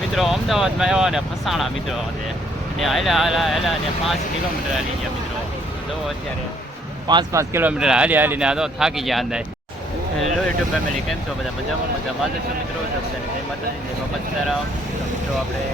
મિત્રો, અમદાવાદમાં આવ્યા ને ફસાણા મિત્રો છે. ને હાલ્યા હાલ્યા હાલ્યા ને પાંચ કિલોમીટર હાલી ગયા મિત્રો. જો અત્યારે પાંચ પાંચ કિલોમીટર હાલી, હાલીને આ તો થાકી ગયા અંદાજ હેલો યુટ્યુબ ફેમિલી કેમ છો? બધા મજામાં? મજામાં જ છો મિત્રો? સબસ્ક્રાઈબ જય મિત્રો, આપણે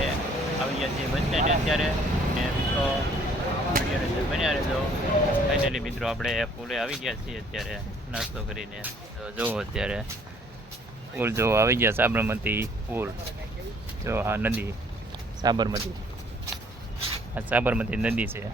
આવી ગયા છીએ બસ સ્ટેન્ડ અત્યારે. ને મિત્રો બન્યા રહેજો. ફાઇનલી મિત્રો, આપણે પુલે આવી ગયા છીએ અત્યારે નાસ્તો કરીને. જુઓ અત્યારે પુલ જોવો આવી ગયા સાબરમતી પુલ જો આ નદી, સાબરમતી. આ સાબરમતી નદી છે.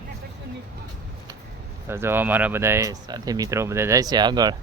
તો જો અમારા બધા સાથી મિત્રો બધા જાય છે આગળ.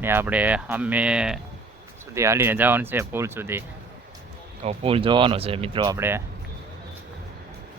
ને આપણે અમે સુધી હાલીને જવાનું છે પુલ સુધી. તો પુલ જોવાનો છે મિત્રો આપણે.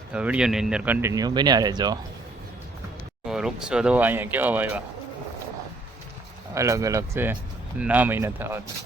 તો વિડીયોની અંદર કન્ટિન્યુ બન્યા રહેજો. તો વૃક્ષો તો અહીંયા કેવા વાવ્યા અલગ અલગ છે. નામ અહીં નથી આવડતું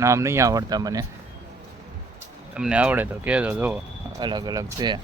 નામ નહીં આવડતા મને. તમને આવડે તો કહેજો જુઓ અલગ અલગ છે.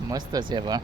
મસ્ત છે પણ.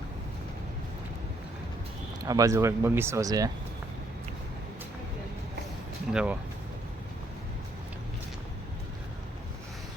આ બાજુ કંઈક બગીચો છે. જુઓ.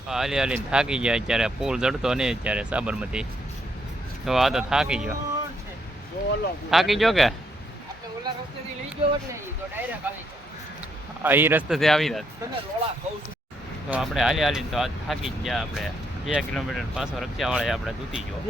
હાલી હાલીને થાકી ગયા અત્યારે પુલ ચડતો નહીં અત્યારે સાબરમતી. તો આ તો થાકી ગયો. થાકી ગયો કે? આ એ રસ્તેથી આવી જાત. તો આપણે હાલી હાલીને તો આજ થાકી જ ગયા આપણે. બે કિલોમીટર પાછો રક્ષાવાળાએ આપણે તૂટી ગયો.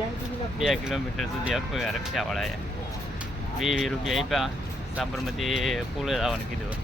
બે કિલોમીટર સુધી અખવ્યા રક્ષાવાળાએ. વીસ વીસ રૂપિયા આપ્યા. સાબરમતી પુલે આવવાનું કીધું.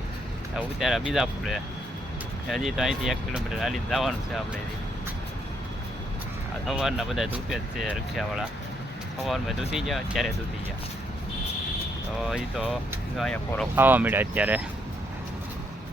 ઉતાર્યા બીજા પુલે હજી તો અહીંથી એક કિલોમીટર હાલીને જવાનું છે આપણે આ સવારના બધા ધૂપે જ છે રક્ષાવાળા. સવારમાં ધૂતી ગયા, અત્યારે તૂટી ગયા. તો એ તો અહીંયા પોરો ખાવા મળ્યા અત્યારે.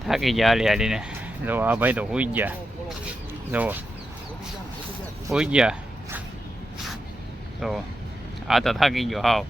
થાકી ગયા હાલી હાલીને. જો આ ભાઈ તો હોઈ ગયા જો હોઈ ગયા તો આ તો થાકી ગયો હાવ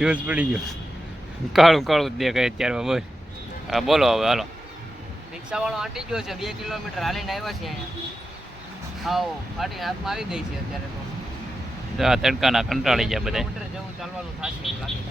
યુઝ પડી ગયો કાળું કાળું દેખાય અત્યારમાં બોલ હા બોલો હવે હાલો રિક્ષા વાળો આંટી ગયો છે બે કિલોમીટર હાલીને આવ્યા છે અહીંયા. હાવ ફાટી હાથમાં આવી ગઈ છે અત્યારે તો. આ તડકાના કંટાળી ગયા બધા.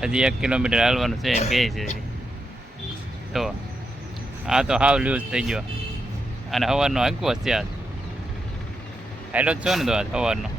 હજી એક કિલોમીટર હાલવાનું છે એમ કહે છે. તો આ તો હાવ લૂઝ થઈ ગયો. અને સવારનો હકવો છે આજ. હાલો છો ને તો આજ સવારનો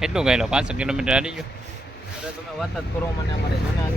કેટલું ગયેલો? પાંચસો કિલોમીટર હાલી ગયો?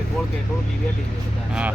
ટોળકે ટોળકી હા.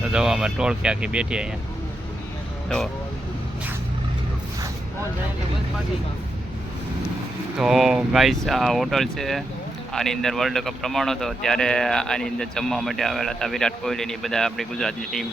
તો દવામાં ટોળ કે આખી બેઠી અહીંયા. તો તો ગાઈસ આ હોટલ છે. આની અંદર વર્લ્ડ કપ રમાણો હતો, ત્યારે આની અંદર જમવા માટે આવેલા હતા વિરાટ કોહલીની બધા આપણી ગુજરાતની ટીમ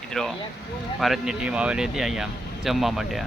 મિત્રો, ભારતની ટીમ આવેલી હતી અહીંયા જમવા માટે.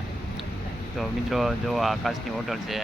તો મિત્રો, જો આકાશની હોટલ છે,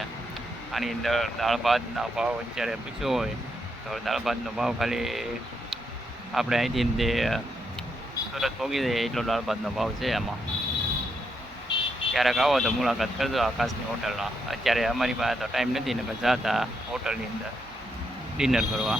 આની અંદર દાળ ભાતના ભાવ અત્યારે પૂછ્યો હોય, તો દાળ ભાતનો ભાવ ખાલી આપણે અહીંથી તે સુરત પહોંચી જાય એટલો દાળ ભાતનો ભાવ છે આમાં. ક્યારેક આવો તો મુલાકાત કરજો આકાશની હોટલનો. અત્યારે અમારી પાસે તો ટાઈમ નથી ને જતા હોટલની અંદર. ડિનર કરવા.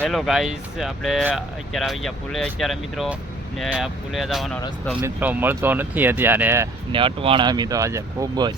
હેલો ગાઈસ આપણે અત્યારે આવી ગયા પુલે અત્યારે મિત્રો. ને પુલે જવાનો રસ્તો મિત્રો મળતો નથી અત્યારે. ને અટવાણા મિત્રો આજે ખૂબ જ.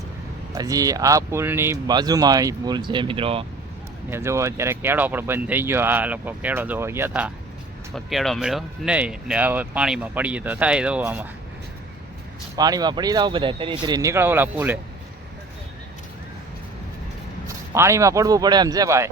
હજી આ પુલની બાજુમાં એ પુલ છે મિત્રો. ને જો અત્યારે કેળો પણ બંધ થઈ ગયો. આ લોકો કેળો જોવા ગયા હતા તો કેળો મળ્યો નહીં. ને હવે પાણીમાં પડીએ તો થાય આમાં. પાણીમાં પડી જાવ બધા, તરી તરી નીકળો ઓલા પુલે પાણીમાં પડવું પડે એમ છે ભાઈ.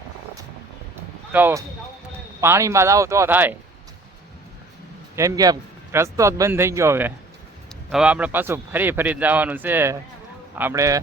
તો પાણીમાં જાવ તો થાય. કેમ કે રસ્તો જ બંધ થઈ ગયો હવે. હવે આપણે પાછું ફરી ફરી જવાનું છે. આપણે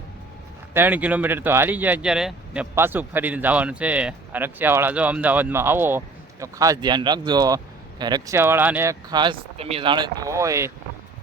ત્રણ કિલોમીટર તો હાલી ગયા અત્યારે, ને પાછું ફરીને જવાનું છે. રક્ષાવાળા જો અમદાવાદમાં આવો, તો ખાસ ધ્યાન રાખજો. રક્ષાવાળાને ખાસ તમે જાણતું હોય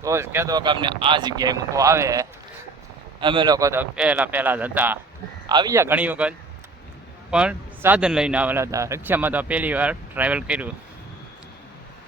તો જ કહેતો કે અમને આ જગ્યાએ મૂકો આવે અમે લોકો તો પહેલાં પહેલાં જ હતા. આવી ગયા ઘણી વખત. પણ સાધન લઈને આવેલા હતા. રક્ષામાં તો પહેલી વાર ટ્રાવેલ કર્યું.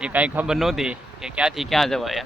એ કાંઈ ખબર નહોતી કે ક્યાંથી ક્યાં જવાય.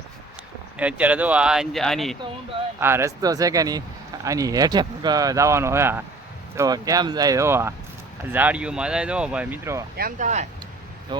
અત્યારે જો આ આની આ રસ્તો છે કે નહીં આની હેઠે જવાનો હોય તો કેમ જાય જો ઝાડીઓમાં જાય જો ભાઈ મિત્રો. કેમ થાય? જો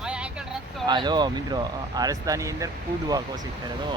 આ જો મિત્રો આ રસ્તાની અંદર કૂદવા કોશિશ કરે જો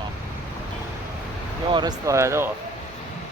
કેવો રસ્તો હોય જો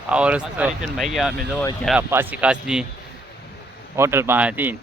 આવો રસ્તો. રિટર્ન ભાઈ ગયા અમે જો જરા આ પાછી કાચની હોટલ પાસે હતી.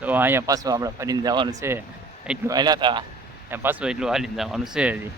તો અહીંયા પાછું આપણે ફરીને જવાનું છે. એટલું હાલ્યા હતા. ને પાછું એટલું હાલીને જવાનું છે હજી.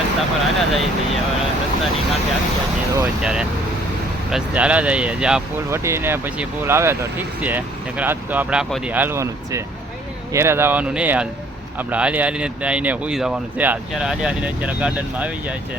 રસ્તા પર હાલ્યા જઈએ છીએ. હવે રસ્તાની કાંઠે આવી ગયા છીએ રોજ ત્યારે રસ્તે હાલ્યા જઈએ. જ્યાં પુલ વટીને પછી પુલ આવે તો ઠીક છે. રાત તો આપણે આખો દી હાલવાનું જ છે. ઘેરે જવાનું નહીં હાલ. આપણે હાલી હાલીને ત્યાં આવીને હોઈ જવાનું છે હાલ. અત્યારે હાલી હાલીને અત્યારે ગાર્ડનમાં આવી જાય છે.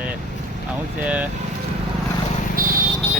આવું છે?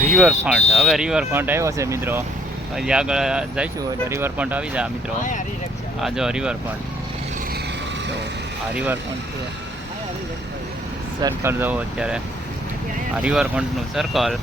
રિવરફ્રન્ટ હવે રિવરફ્રન્ટ આવ્યો છે મિત્રો. હજી આગળ જઈશું એટલે રિવરફ્રન્ટ આવી જાય મિત્રો. આ જો રિવરફ્રન્ટ તો આ રિવરફ્રન્ટ છે. સર્કલ જવો અત્યારે. આ રિવરફ્રન્ટનું સર્કલ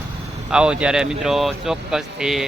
આવો ત્યારે મિત્રો ચોક્કસથી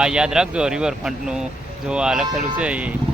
આ યાદ રાખજો રિવરફ્રન્ટનું જો આ લખેલું છે એ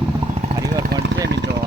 રિવરફ્રન્ટ છે મિત્રો.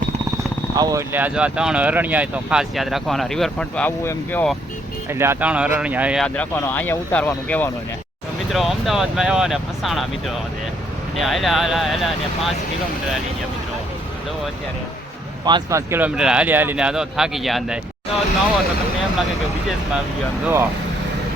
આવો, એટલે આ જો આ ત્રણ હરણિયા તો ખાસ યાદ રાખવાના. રિવરફ્રન્ટ આવવું એમ કહો એટલે આ ત્રણ હરણિયા યાદ રાખવાનો. અહીંયા ઉતારવાનું કહેવાનું ને તો મિત્રો, અમદાવાદમાં એવા ને, ફસાણા મિત્રો છે ને હેલા પાંચ કિલોમીટર હાલી ગયા મિત્રો. જો અત્યારે પાંચ પાંચ કિલોમીટર હાલી, હાલીને આ તો થાકી ગયા અંદાજ અમદાવાદમાં આવો તો તમને એમ લાગે કે વિદેશમાં આવી ગયો જો.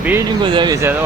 બિલ્ડિંગો જ એવી છે તો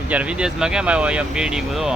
અત્યારે વિદેશમાં કેમ આવ્યો એમ બિલ્ડિંગો, જો.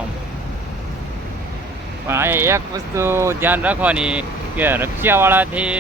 પણ અહીંયા એક વસ્તુ ધ્યાન રાખવાની કે રક્ષાવાળાથી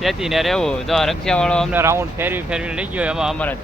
ચેતીને રહેવું. તો રક્ષાવાળો અમને રાઉન્ડ ફેરવી ફેરવી લઈ ગયો એમાં અમારે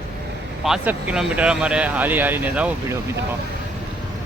પાંસઠ કિલોમીટર અમારે હાલી હાલીને જવું પડ્યું મિત્રો.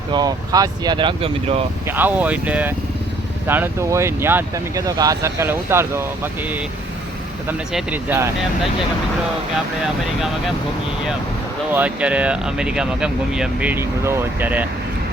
તો ખાસ યાદ રાખજો મિત્રો કે આવો એટલે જાણતું હોય ત્યાં જ તમે કહેતો કે આ સર્કલે ઉતારજો બાકી તો તમને છેતરી જ જાય. એમ થઈ છે કે મિત્રો કે આપણે અમેરિકામાં કેમ ઘૂમીએ એમ. જો અત્યારે અમેરિકામાં કેમ ઘૂમીએ? એમ બિલ્ડિંગ જો અત્યારે.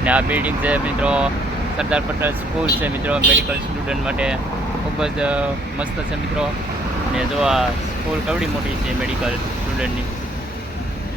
ને આ બિલ્ડિંગ છે મિત્રો સરદાર પટેલ સ્કૂલ છે મિત્રો મેડિકલ સ્ટુડન્ટ માટે ખૂબ જ મસ્ત છે મિત્રો. ને જો આ સ્કૂલ કેવડી મોટી છે મેડિકલ સ્ટુડન્ટની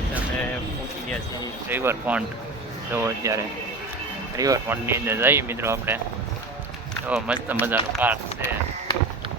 તમે પહોંચી ગયા છે રિવરફ્રન્ટ જો અત્યારે રિવરફ્રન્ટની અંદર જઈએ મિત્રો આપણે. તો મસ્ત મજાનું પાર્ક છે.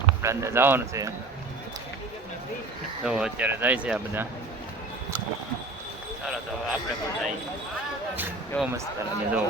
આપણે અંદર જવાનું છે. તો અત્યારે જાય છે આ બધા. ચાલો તો આપણે પણ જઈએ. કેવો મસ્ત લાગે જો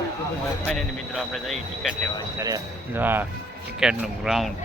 ફાઇનલી મિત્રો, આપણે જઈએ ટિકિટ લેવા અત્યારે. જો આ ટિકિટનું ગ્રાઉન્ડ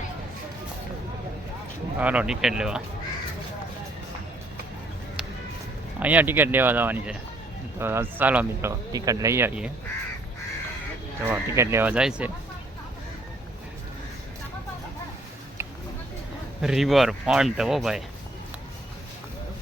હાલો ટિકિટ લેવા. અહીંયા ટિકિટ લેવા જવાની છે. તો ચાલો મિત્રો ટિકિટ લઈ આવીએ. તો ટિકિટ લેવા જાય છે. રિવર ફ્રન્ટ હો ભાઈ.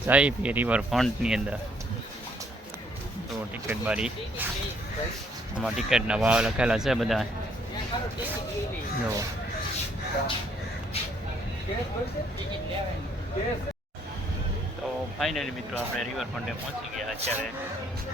જાય પીએ રિવર ફ્રન્ટની અંદર. ટિકિટ બારી આમાં ટિકિટના ભાવ લખેલા છે બધા જો તો ફાઇનલી મિત્રો, આપણે રિવરફ્રન્ટે પહોંચી ગયા અત્યારે.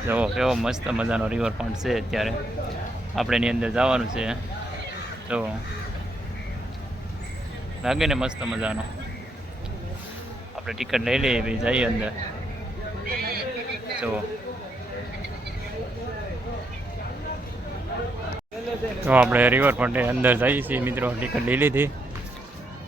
જો, કેવો મસ્ત મજાનો રિવરફ્રન્ટ છે અત્યારે. આપણે એની અંદર જવાનું છે. તો લાગે ને મસ્ત મજાનો. આપણે ટિકિટ લઈ લઈએ, ભાઈ, જઈએ અંદર. તો તો આપણે રિવરફ્રન્ટે અંદર જઈએ છીએ. મિત્રો, ટિકિટ લઈ લીધી.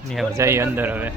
ને હવે જઈએ અંદર હવે.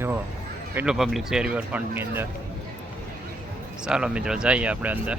જો, કેટલું પબ્લિક છે રિવરફ્રન્ટની અંદર? ચાલો મિત્રો, જઈએ આપણે અંદર.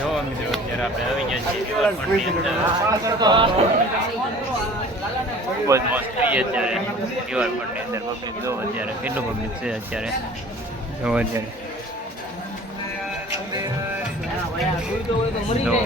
જો મિત્રો, અત્યારે આપણે આવી ગયા છીએ રિવરફ્રન્ટની અંદર. ખૂબ જ મસ્ત અત્યારે રિવરફ્રન્ટની અંદર પબ્લિક જો, અત્યારે કેટલું પબ્લિક છે અત્યારે? જો, અત્યારે. જો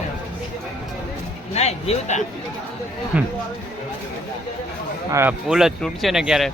આ પુલ જ તૂટશે ને ક્યારે?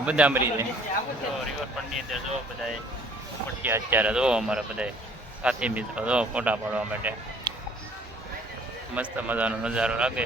બધા મરી જાય. રિવરફ્રન્ટની અંદર જો બધા પટ્યા અત્યારે જો અમારા બધા સાથી મિત્રો જો ફોટા પાડવા માટે મસ્ત મજાનો નજારો લાગે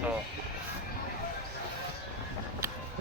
તો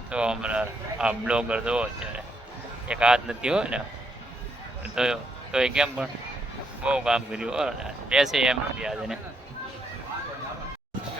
તો અમારા આ બ્લોગર જો અત્યારે એક હાથ નથી હોય ને તો તો એ કેમ પણ બહુ કામ કર્યું. બેસે એમ નથી આજે ને.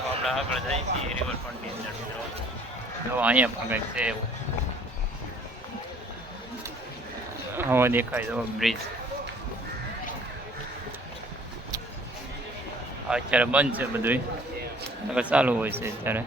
આપણે આગળ જઈએ છીએ રિવરફ્રન્ટની અંદર જો અહીંયા પણ કંઈક છે એવું. હવે દેખાય જો બ્રિજ. અત્યારે બંધ છે બધું નકર ચાલુ હોય છે અત્યારે.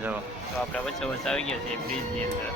જો તો આપણે વચ્ચે વચ્ચે આવી ગયા છીએ બ્રિજની અંદર.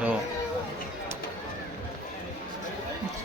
જો.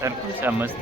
છે મસ્ત.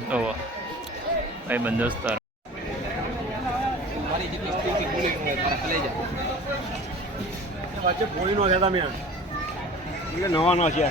તો ભાઈ બંધ નવા મારી જેટલી સ્પીડ બોલી મારા કલેજા વચ્ચે ભોળીનો છે તમે એ નવાનો છે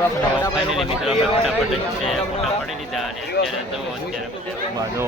ફાઇનલી મિત્રો આપણે ફટાફટ છે ફોટા પાડી લીધા અને અત્યારે અત્યારે જો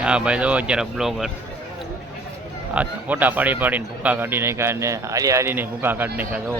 હા ભાઈ જો અત્યારે બ્લોગર આ ફોટા પાડી પાડીને ભૂકા કાઢી નાખ્યા અને હાલી હાલીને ભૂકા કાઢી નાખ્યા જો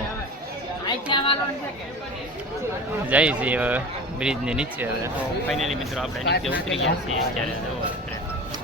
જાય છીએ હવે બ્રિજની નીચે હવે. ફાઇનલી મિત્રો આપણે નીચે ઉતરી ગયા છીએ અત્યારે જો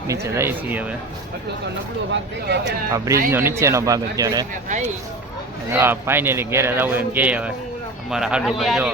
નીચે જઈ છીએ હવે. આ બ્રિજનો નીચેનો ભાગ અત્યારે. હા ફાઇનલી ઘેરે જવું એમ કે હવે. અમારા હાડુભાઈ જો.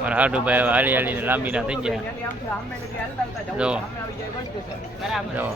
મારા હાડુભાઈ હવે હાલી હાલીને લાંબીના થઈ ગયા. જો. જો.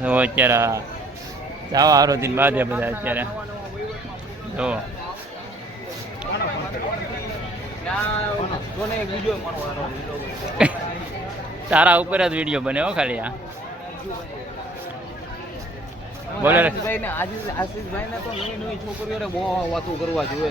જો અત્યારે જાવા હારો બાદ બધા અત્યારે. જો. તારા ઉપર જ વીડિયો બને હો ખાલી આ. બોલે આશીષભાઈ ને તો નવી નવી છોકરીઓને બહુ વાતો કરવા જોઈએ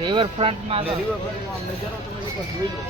રિવર ફ્રન્ટમાં અને riverfront નજારો તમે એકવાર જોઈ લો.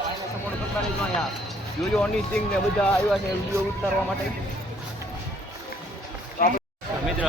આને support કરતા રહેજો અહીંયા. જોજો હની સિંહ ને બધા આવ્યા છે વીડિયો ઉતારવા માટે.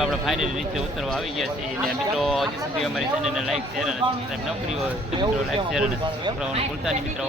આપણે ફાઇનલી નીચે ઉતરવા આવી ગયા છીએ. અને મિત્રો, હજી સુધી અમારી ચેનલને લાઈક શેર અને સબસ્ક્રાઈબ ન કરી હોય તો મિત્રો લાઈક શેર અને સબસ્ક્રાઈબ કરવાનું ભૂલતા નહીં મિત્રો.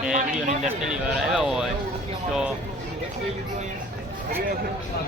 ને વિડીયોની અંદર પહેલી વાર આવ્યા હોય તો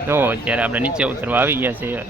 તો અત્યારે આપણે નીચે ઉતરવા આવી ગયા છીએ,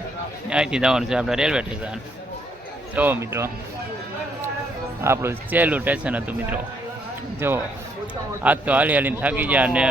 અહીંથી જવાનું છે આપણે રેલવે સ્ટેશન જો મિત્રો, આપણું છેલ્લું સ્ટેશન હતું મિત્રો. જો, આજ તો હાલી હાલીને થાકી ગયા અને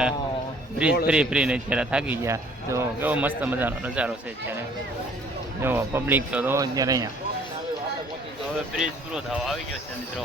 બ્રિજ ફ્રી ફ્રીને અત્યારે થાકી ગયા. જો, કેવો મસ્ત મજાનો નજારો છે અત્યારે. જો પબ્લિક તો તો અત્યારે અહીંયા. હવે બ્રિજ પૂરો થવા આવી ગયો છે મિત્રો.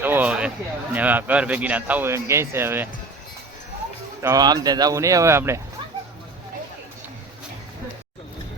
જો હવે, ને હવે ઘર ભેગીના થવું એમ કહે છે હવે. તો આમ તે જવું નહીં હવે આપણે.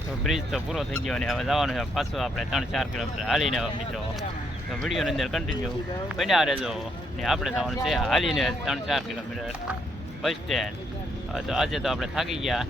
તો બ્રિજ તો પૂરો થઈ ગયો અને હવે જવાનું છે પાછું આપણે ત્રણ, ચાર કિલોમીટર હાલીને હવે મિત્રો. તો વિડીયોની અંદર કન્ટિન્યુ બન્યા રહેજો. ને આપણે જવાનું છે હાલીને ત્રણ, ચાર કિલોમીટર બસ સ્ટેન્ડ તો આજે તો આપણે થાકી ગયા.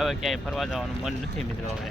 હવે ક્યાંય ફરવા જવાનું મન નથી મિત્રો હવે.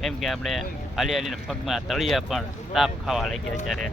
કેમ કે આપણે હાલી હાલીને પગમાં તળિયા પણ તાપ ખાવા લાગ્યા અત્યારે.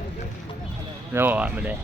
જો આ બધા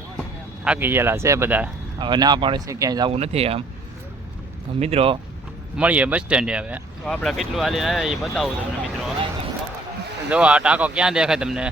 થાકી ગયેલા છે બધા. હવે ના પાડે છે, ક્યાંય જવું નથી આમ મિત્રો, મળીએ બસ સ્ટેન્ડે હવે. તો આપણે કેટલું હાલીને આવ્યા એ બતાવું તમને મિત્રો. જો આ ટાંકો ક્યાં દેખાય તમને?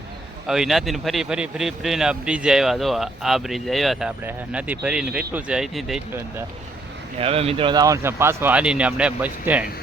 હવે નાતીને ફરી ફરી ફરી, ફરીને બ્રિજ આવ્યા. જો આ બ્રિજ આવ્યા હતા આપણે. નાતી ફરીને કેટલું છે, અહીંથી એટલું અંદર. હવે મિત્રો જવાનું છે પાછો હાલીને આપણે બસ સ્ટેન્ડ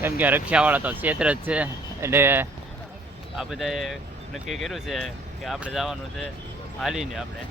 કેમ કે રક્ષાવાળા તો ક્ષેત્ર જ છે, એટલે આ બધાએ નક્કી કર્યું છે કે આપણે જવાનું છે હાલીને આપણે.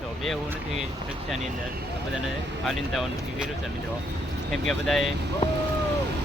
તો બે હું નથી રક્ષાની અંદર, આ બધાને હાલીને જવાનું નક્કી કર્યું છે મિત્રો. કેમ કે બધાએ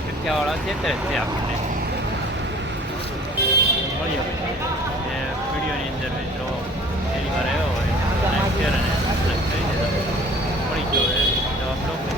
રક્ષાવાળા ક્ષેત્ર જ છે આપણને. મળીએ વિડીયોની અંદર મિત્રો પહેલી વાર આવ્યો હોય અને શેર મળી ગયો હોય જવાબ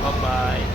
拜拜。